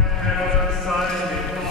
Have Herr, sei mit uns.